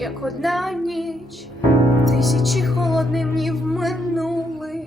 як одна ніч, тисячі холодних днів минули,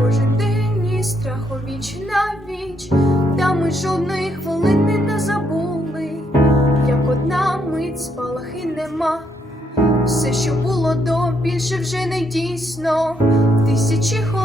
кожен день із страху віч на віч, та ми жодної хвилини не забули, як одна мить спалахи нема. Все, що було до, більше вже не дійсно. Тисячі холодних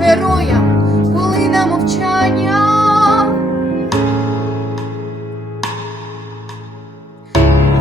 героям, хвилина мовчання.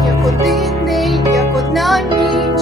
Як один день, як одна ніч,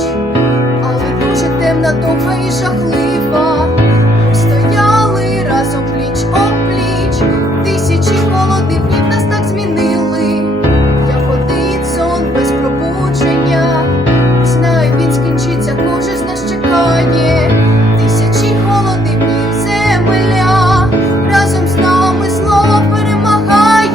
але дуже темна, довга і жахлива.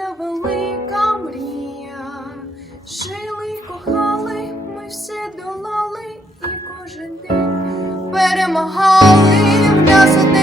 мене велика мрія. Жили, кохали, ми все долали і кожен день перемагали в нас одне.